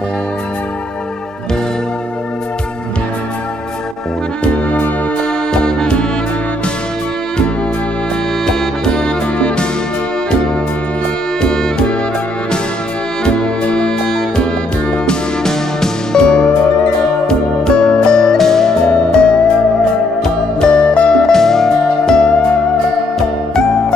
Bye.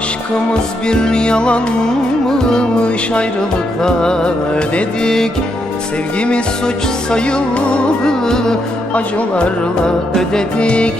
Aşkımız bir yalanmış ayrılıklar dedik. Sevgimiz suç sayıldı. Acılarla ödedik.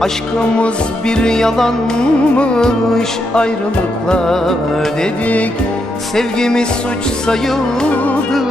Aşkımız bir yalanmış ayrılıklar dedik. Sevgimiz suç sayıldı.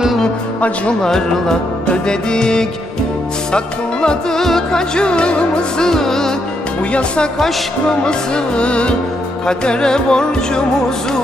Acılarla ödedik. Sakladık acımızı. Bu yasak aşkımızı Kadere borcumuzu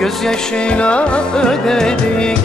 gözyaşıyla ödedik.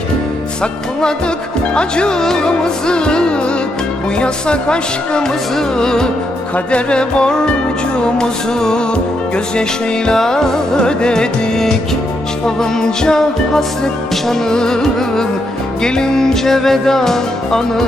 Sakladık acımızı bu yasak aşkımızı. Kadere borcumuzu gözyaşıyla ödedik. Çalınca hasret çanı Gelince veda anı.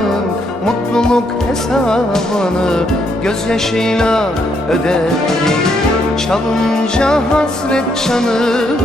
Mutluluk hesabını Gözyaşıyla ödedik Çalınca hasret çanı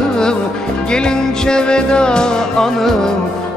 Gelince veda anı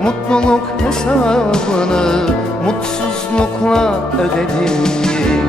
Mutluluk hesabını Mutsuzlukla ödedik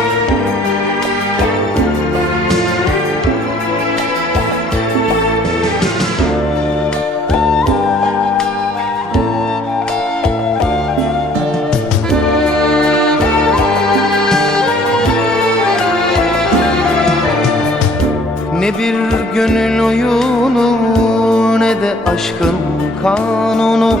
Ne bir gönül oyunu ne de aşkın kanunu.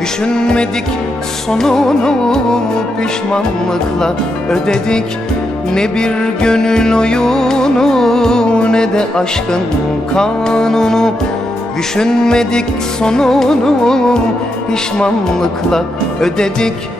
Düşünmedik sonunu pişmanlıkla ödedik. Ne bir gönül oyunu ne de aşkın kanunu. Düşünmedik sonunu pişmanlıkla ödedik.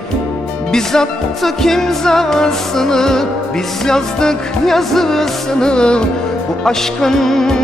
Biz attık imzasını, biz yazdık yazısını Bu aşkın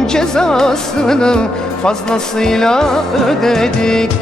cezasını fazlasıyla ödedik.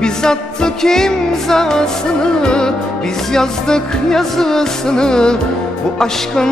Biz attık imzasını, biz yazdık yazısını. Bu aşkın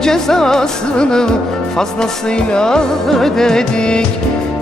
cezasını fazlasıyla ödedik.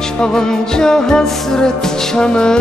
Çalınca hasret çanı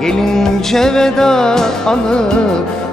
Gelince veda anı.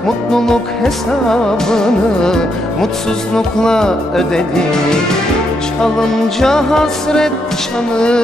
Mutluluk hesabını Mutsuzlukla ödedik Çalınca hasret çanı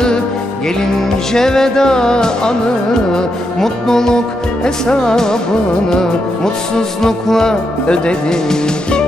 Gelince veda anı Mutluluk hesabını Mutsuzlukla ödedik